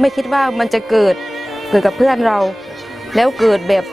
ไม่คิดว่ามันจะเกิดเกิดกับเพื่อนเรา แล้วเกิดแบบ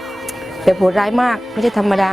แบบโหดร้ายมากไม่ใช่ธรรมดา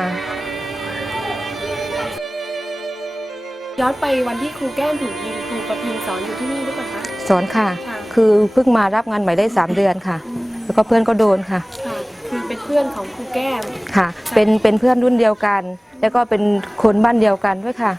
ย้อนไปวันที่ครูแก้มถูกยิงครูประพินสอนอยู่ที่นี่หรือเปล่าคะ สอนค่ะ ค่ะคือเพิ่งมารับงานใหม่ได้3เดือนค่ะแล้วก็เพื่อนก็โดนค่ะ ค่ะคือเป็นเพื่อนของครูแก้ม ค่ะ เป็นเป็นเพื่อนรุ่นเดียวกัน แล้วก็เป็นคนบ้านเดียวกันด้วยค่ะ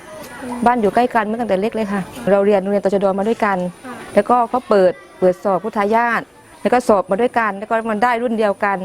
บ้านอยู่ใกล้กันมาตั้งแต่เล็กเลยค่ะ เราเรียนโรงเรียนตชดมาด้วยกัน ค่ะ แล้วก็เขาเปิดเปิดสอบพุทธายาตแล้วก็สอบมาด้วยกัน แล้วก็มันได้รุ่นเดียวกัน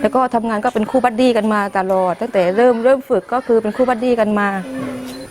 แล้วก็ทำงานก็เป็นคู่บัดดี้กันมาตลอด ตั้งแต่เริ่มเริ่มฝึกก็คือเป็นคู่บัดดี้กันมา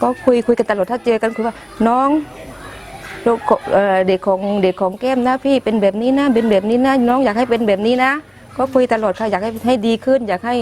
ก็คุยคุยกันตลอดถ้าเจอกันคุยว่าน้องเอ่อเด็กของเด็กของแก้มนะพี่เป็นแบบนี้นะเป็นแบบนี้นะน้องอยากให้เป็นแบบนี้นะ ก็คุยตลอดค่ะอยากให้ให้ดีขึ้น อยากให้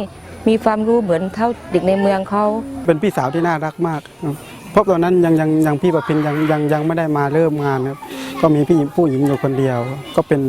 มีความรู้เหมือนเท่าเด็กในเมืองเขาเป็นพี่สาวที่น่ารักมากครับ เพราะตอนนั้นยังยังยังพี่ประพินยังยังยังไม่ได้มาเริ่มงานครับก็มีพี่ผู้หญิงอยู่คนเดียว ก็เป็น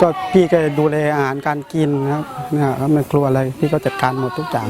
ก็พี่ก็ดูแลอาหารการกินนะครับเนี่ยครับในครัวอะไรพี่ก็จัดการหมดทุกอย่าง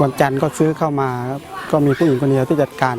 วันจันทร์ก็ซื้อเข้ามาครับก็มีผู้หญิงคนเดียวที่จัดการ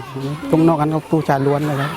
ทุกนอกนั้นก็ผู้ชายล้วนเลยครับ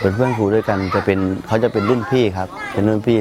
เป็นเพื่อนครูด้วยกันจะเป็นเขาจะเป็นรุ่นพี่ครับ เป็นรุ่นพี่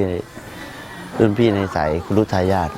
รุ่นพี่ในสายครุทายาท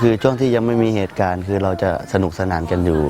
คือช่วงที่ยังไม่มีเหตุการณ์ คือเราจะสนุกสนานกันอยู่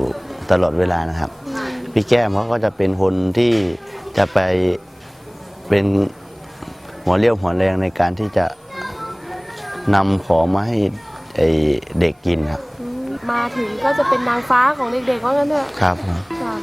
ตลอดเวลานะครับ พี่แก้มเขาก็จะเป็นคนที่จะไปเป็นหัวเรี่ยวหัวแรงในการที่จะนำของมาให้ไอ้เด็กกินครับ มาถึงก็จะเป็นนางฟ้าของเด็กๆว่างั้นเถอะครับค่ะ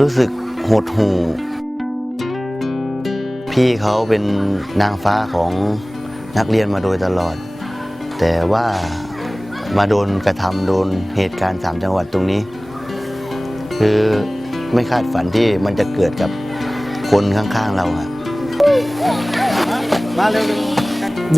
รู้สึกหดหู่ พี่เขาเป็นนางฟ้าของนักเรียนมาโดยตลอด แต่ว่ามาโดนกระทำโดนเหตุการณ์สามจังหวัดตรงนี้ คือไม่คาดฝันที่มันจะเกิดกับคนข้างๆเราอะ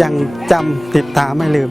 ยังจำติดตาไม่ลืม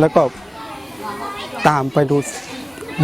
แล้วก็ตามไปดู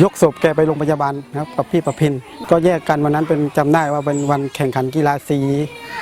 ยกศพแกไปโรงพยาบาลนะครับกับพี่ประพินก็แยกกันวันนั้นเป็นจำได้ว่าเป็นวันแข่งขันกีฬาสี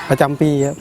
ประจำปีครับ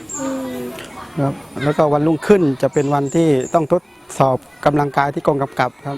ครับแล้วก็วันรุ่งขึ้นจะเป็นวันที่ต้องทดสอบกำลังกายที่กองกำกับครับ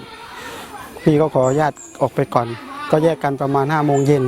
พี่ก็ขออนุญาตออกไปก่อน ก็แยกกันประมาณห้าโมงเย็น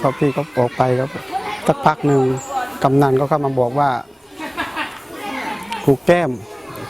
ก็พี่ก็ออกไปครับสักพักหนึ่งกำนันก็เข้ามาบอกว่าถูกแก้ม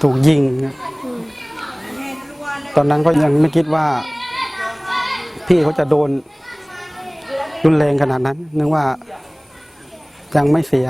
ถูกยิงครับ ตอนนั้นก็ยังไม่คิดว่า พี่เขาจะโดนรุนแรงขนาดนั้น นึกว่ายังไม่เสีย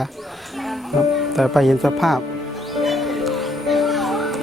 แต่ไปเห็นสภาพ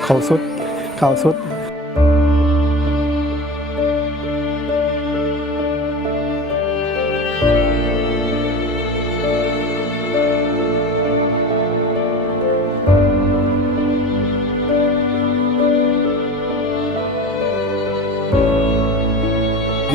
เขาสุดเขาสุด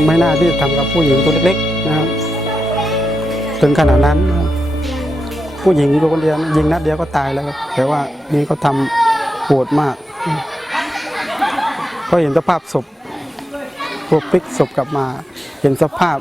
ไม่น่าที่จะทำกับผู้หญิงตัวเล็กๆนะครับถึงขนาดนั้น ผู้หญิงตัวคนเดียวยิงนัดเดียวก็ตายแล้วครับแต่ว่านี่เขาทำโหดมากก็เห็นสภาพศพพวกพลิกศพกลับมา เห็นสภาพ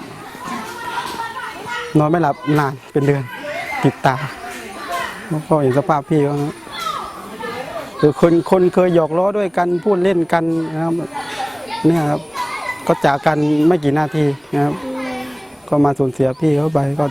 นอนไม่หลับนานเป็นเดือนติดตาแล้วก็เห็นสภาพพี่เขาคือคนคนเคยหยอกล้อด้วยกันพูดเล่นกันนะครับเนี่ยครับ ก็จากกันไม่กี่นาทีนะครับ ก็มาสูญเสียพี่เขาไปก็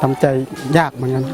ทำใจยากเหมือนกัน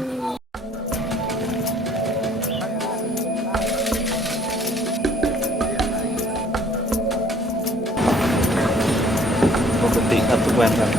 ปกติครับทุกวันครับ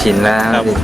ชินแล้วครับดิ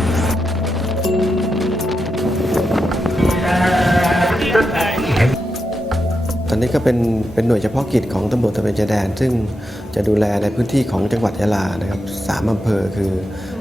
ตอนนี้ก็เป็นเป็นหน่วยเฉพาะกิจของตำรวจตะเวนชายแดน ซึ่งจะดูแลในพื้นที่ของจังหวัดยะลานะครับสามอำเภอคือ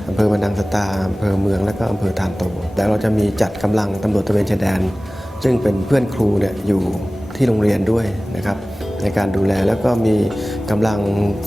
อำเภอบันดังสตาอำเภอเมืองและก็อำเภอทานโตแล้วเราจะมีจัดกำลังตำรวจตะเวนชายแดน ซึ่งเป็นเพื่อนครูเนี่ยอยู่ที่โรงเรียนด้วยนะครับ ในการดูแลแล้วก็มีกำลัง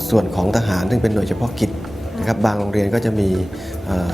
ส่วนของทหารซึ่งเป็นหน่วยเฉพาะกิจนะครับบางโรงเรียนก็จะมี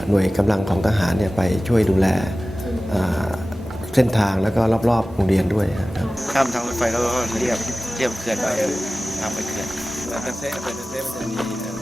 หน่วยกำลังของทหารเนี่ยไปช่วยดูแล ส้นทางแล้วก็รอบๆโรงเรียนด้วยนะครับข้ามทางรถไฟแล้วก็เรียบเรียบเขื่อนไปทางไปเขื่อนแล้วก็เซ่เป็นเซ่มันจะมีเอ่อ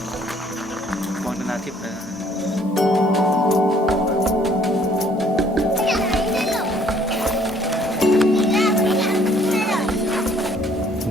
มองนานาทิพย์นะ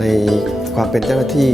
ในความเป็นเจ้าหน้าที่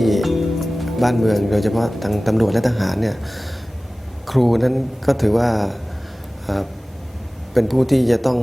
บ้านเมือง โดยเฉพาะทางตำรวจและทหารเนี่ยครูนั้นก็ถือว่าเอ่อเป็นผู้ที่จะต้อง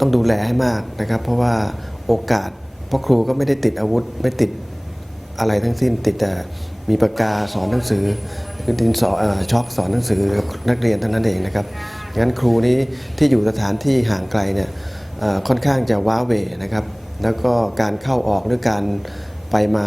ต้องดูแลให้มากนะครับ เพราะว่าโอกาสเพราะครูก็ไม่ได้ติดอาวุธ ไม่ติดอะไรทั้งสิ้น ติดแต่มีปากกาสอนหนังสือคือดินสอช็อกสอนหนังสือนักเรียนเท่านั้นเองนะครับงั้นครูนี้ที่อยู่สถานที่ห่างไกลเนี่ยค่อนข้างจะว้าเหวนะครับ แล้วก็การเข้าออกหรือการไปมา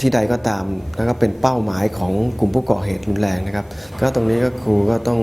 ที่ใดก็ตาม แล้วก็เป็นเป้าหมายของกลุ่มผู้ก่อเหตุรุนแรงนะครับ ก็ตรงนี้ก็ครูก็ต้อง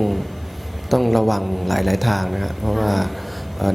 ต้องระวังหลาย ๆ ทางนะครับเพราะว่า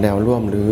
แนวร่วมหรือ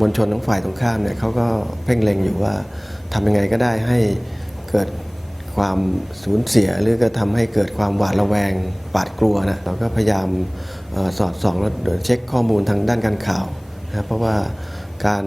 มวลชนของฝ่ายตรงข้ามเนี่ยเขาก็เพ่งเล็งอยู่ว่าทำยังไงก็ได้ให้เกิดความสูญเสียหรือก็ทำให้เกิดความหวาดระแวงปาดกลัวนะเราก็พยายามอสอดส่องแล้วเช็คข้อมูลทางด้านการข่าวนะครับเพราะว่าการ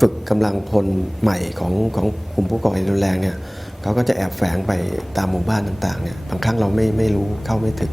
ฝึกกำลังพลใหม่ของของกลุ่มผู้ก่อเหตุรุนแรงเนี่ยเขาก็จะแอบแฝงไปตามหมู่บ้านต่างๆเนี่ยบางครั้งเราไม่ไม่รู้เข้าไม่ถึง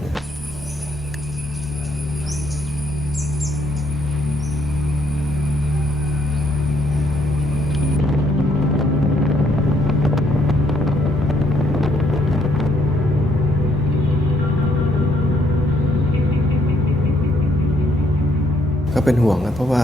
ก็เป็นห่วงนะเพราะว่า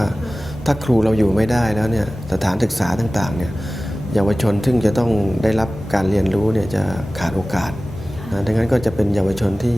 ถ้าครูเราอยู่ไม่ได้แล้วเนี่ยสถานศึกษาต่างๆเนี่ยเยาวชนซึ่งจะต้องได้รับการเรียนรู้เนี่ยจะขาดโอกาสนะดังนั้นก็จะเป็นเยาวชนที่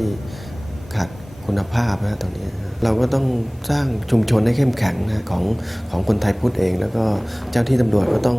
ขาดคุณภาพนะตรงนี้ เราก็ต้องสร้างชุมชนให้เข้มแข็งนะของของคนไทยพุทธเอง แล้วก็เจ้าที่ตำรวจก็ต้อง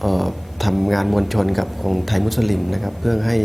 เออ ทำงานมวลชนกับคนไทยมุสลิมนะครับเพื่อให้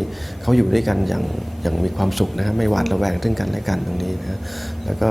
เขาอยู่ด้วยกันอย่างอย่างมีความสุขนะครับไม่หวาดระแวงซึ่งกันและกันตรงนี้นะแล้วก็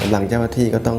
กำลังเจ้าหน้าที่ก็ต้อง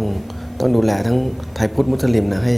ต้องดูแลทั้งไทยพุทธมุสลิมนะให้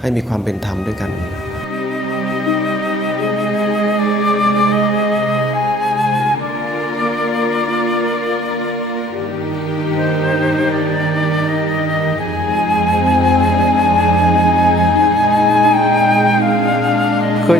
ให้มีความเป็นธรรมด้วยกัน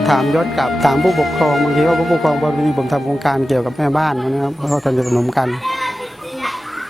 ถามย้อนกลับถามผู้ปกครองบางทีว่าผู้ปกครองบางทีผมทำโครงการเกี่ยวกับแม่บ้านนะครับเขาทำจะสนมกัน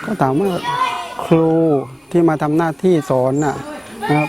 ก็ถามว่าครูที่มาทำหน้าที่สอนน่ะนะครับ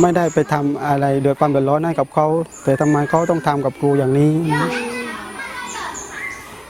ไม่ได้ไปทำอะไรเดือดความเดือดร้อนให้กับเขาแต่ทำไมเขาต้องทำกับครูอย่างนี้นะ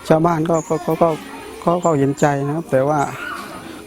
ชาวบ้านก็ก็ก็ก็ก็เห็นใจนะครับ แต่ว่า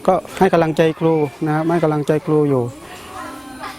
ก็ให้กำลังใจครูนะครับให้กำลังใจครูอยู่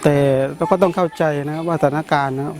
แต่เราก็ต้องเข้าใจนะว่าสถานการณ์นะครับ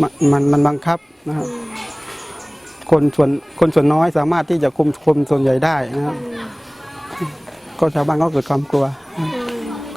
มันมันมันบังคับนะครับคนส่วนคนส่วนน้อยสามารถที่จะคุมคนส่วนใหญ่ได้นะครับ ก็ชาวบ้านก็เกิดความกลัว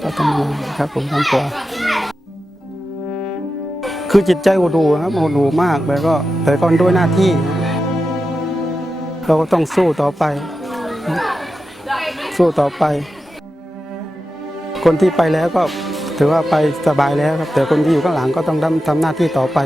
ก็ทำงานครับผมความกลัว คือจิตใจโหดูครับโหดูมากแต่ก็แต่ก็ด้วยหน้าที่ เราก็ต้องสู้ต่อไป สู้ต่อไป คนที่ไปแล้วก็ ถือว่าไปสบายแล้วครับ แต่คนที่อยู่ข้างหลังก็ต้องทำหน้าที่ต่อไป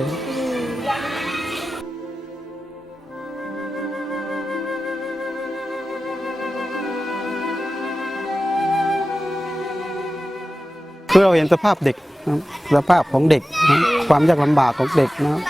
คือเราเห็นสภาพเด็กนะสภาพของเด็กนะความยากลำบากของเด็กนะ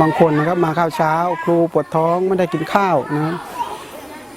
บางคนนะครับมาข้าวเช้า ครูปวดท้องไม่ได้กินข้าวนะ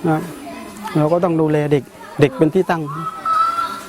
นะเราก็ต้องดูแลเด็กเด็กเป็นที่ตั้ง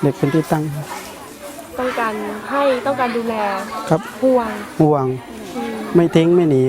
เด็กเป็นที่ตั้ง ต้องการให้ต้องการดูแลครับห่วงห่วงอืมไม่ทิ้งไม่หนี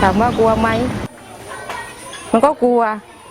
ถามว่ากลัวไหมมันก็กลัว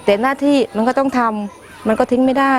แต่หน้าที่มันก็ต้องทำมันก็ทิ้งไม่ได้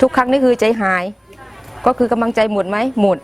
ทุกครั้งนี่คือใจหาย ก็คือกำลังใจหมดไหมหมด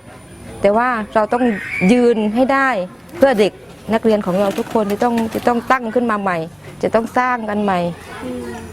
แต่ว่าเราต้องยืนให้ได้เพื่อเด็กนักเรียนของเราทุกคนจะต้องจะต้องตั้งขึ้นมาใหม่ จะต้องสร้างกันใหม่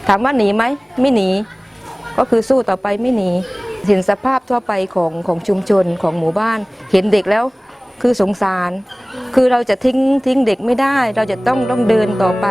ถามว่าหนีไหมไม่หนี ก็คือสู้ต่อไปไม่หนีเห็นสภาพทั่วไปของของชุมชนของหมู่บ้าน เห็นเด็กแล้วคือสงสาร คือเราจะทิ้งทิ้งเด็กไม่ได้ เราจะต้องต้องเดินต่อไป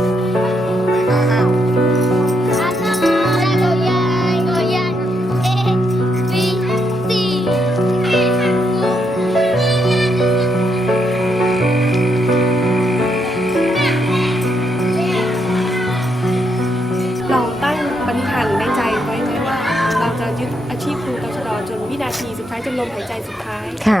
นาทีสุดท้ายจนลมหายใจสุดท้าย ค่ะ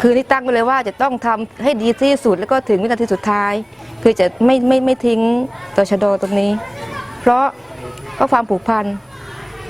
คือนี่ตั้งไปเลยว่าจะต้องทำให้ดีที่สุดแล้วก็ถึงวินาทีสุดท้าย คือจะไม่ไม่ไม่ทิ้งตชดตรงนี้ เพราะก็ความผูกพัน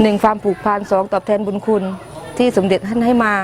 หนึ่งความผูกพันสองตอบแทนบุญคุณที่สมเด็จท่านให้มา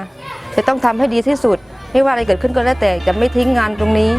จะต้องทำให้ดีที่สุด ไม่ว่าอะไรเกิดขึ้นก็แล้วแต่จะไม่ทิ้งงานตรงนี้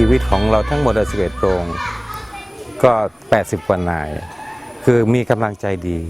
ชีวิตของเราทั้งหมด11โรงก็ 80 กว่านาย คือมีกำลังใจดี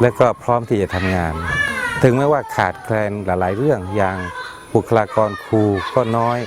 และก็พร้อมที่จะทำงาน ถึงแม้ว่าขาดแคลนหลาย ๆ เรื่องอย่างบุคลากรครูก็น้อย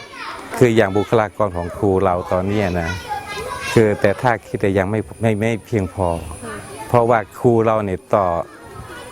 คืออย่างบุคลากรของครูเราตอนนี้นะคือแต่ถ้าคิดแต่ยังไม่ไม่ไม่เพียงพอ เพราะว่าครูเราเนี่ยต่อ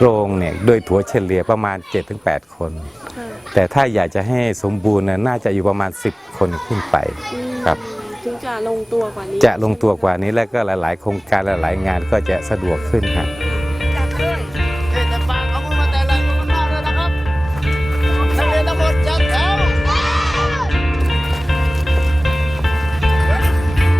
โรงเนี่ยโดยถัวเฉลี่ยประมาณ 7-8 คนค่ะแต่ถ้าอยากจะให้สมบูรณ์น่ะน่าจะอยู่ประมาณ 10 คนขึ้นไปอืมครับถึงจะลงตัวกว่านี้ จะลงตัวกว่านี้แล้วก็หลาย ๆ โครงการหลาย ๆ งานก็จะสะดวกขึ้นครับ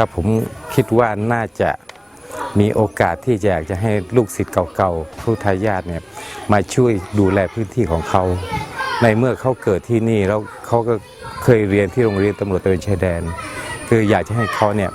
ครับผมคิดว่าน่าจะมีโอกาสที่จะอยากจะให้ลูกศิษย์เก่าๆผู้ทายาทเนี่ยมาช่วยดูแลพื้นที่ของเขา ในเมื่อเขาเกิดที่นี่แล้วเขาก็เคยเรียนที่โรงเรียนตำรวจตระเวนชายแดน คืออยากจะให้เขาเนี่ย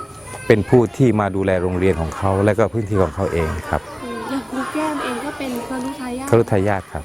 เป็นผู้ที่มาดูแลโรงเรียนของเขา และก็พื้นที่ของเขาเองครับอืมอย่างครูแก้มเองก็เป็นครุทายาทครุทายาทครับ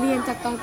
เรียนจากตอน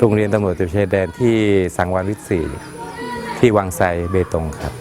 โรงเรียนตำรวจตระเวนชายแดนที่สังวานวิทย์สี่ที่วังไซเบตงครับ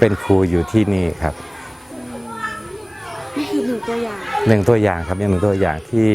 เป็นครูเป็นครูอยู่ที่นี่ครับนี่คือหนึ่งตัวอย่างหนึ่งตัวอย่างครับอย่างหนึ่งตัวอย่างที่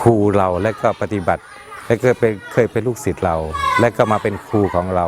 ครูเราและก็ปฏิบัติ และก็เป็นเคยเป็นลูกศิษย์เรา และก็มาเป็นครูของเรา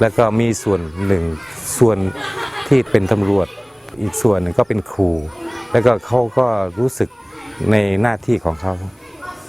แล้วก็มีส่วนหนึ่งส่วนที่เป็นตำรวจอีกส่วนหนึ่งก็เป็นครู แล้วก็เขาก็รู้สึกในหน้าที่ของเขา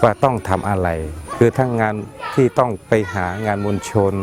ว่าต้องทำอะไร คือทั้งงานที่ต้องไปหางานมวลชน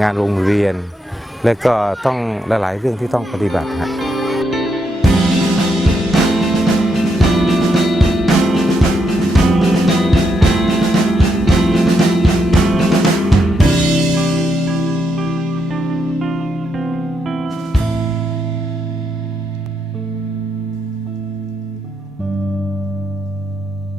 งานโรงเรียน และก็ต้องหลายๆเรื่องที่ต้องปฏิบัติฮะ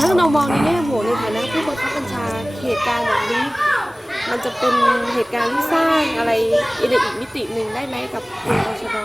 ถ้าเรามองในแง่บวกในฐานะผู้บังคับบัญชาเหตุการณ์แบบนี้ มันจะเป็นเหตุการณ์ที่สร้างอะไรอีกอีกมิติหนึ่งได้ไหมกับกลุ่มตชด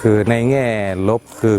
คือในแง่ลบคือ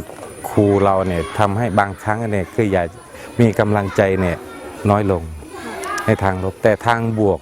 ครูเราเนี่ยทำให้บางครั้งเนี่ยคืออยากมีกำลังใจเนี่ยน้อยลงในทางลบแต่ทางบวก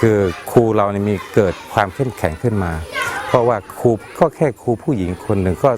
คือครูเราเนี่ยมีเกิดความเข้มแข็งขึ้นมา เพราะว่าครูก็แค่ครูผู้หญิงคนหนึ่งก็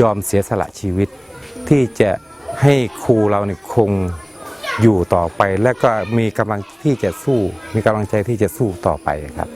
ยอมเสียสละชีวิตที่จะ ให้ครูเราเนี่ยคงอยู่ต่อไป และก็มีกำลังที่จะสู้ มีกำลังใจที่จะสู้ต่อไปครับ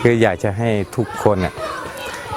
คืออยากจะให้ทุกคนเนี่ย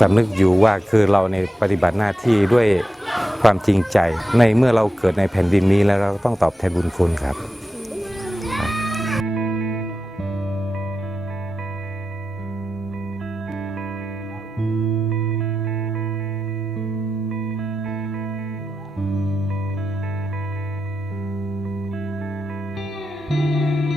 สำนึกอยู่ว่าคือเราในปฏิบัติหน้าที่ด้วยความจริงใจ ในเมื่อเราเกิดในแผ่นดินนี้แล้วเราต้องตอบแทนบุญคุณครับ「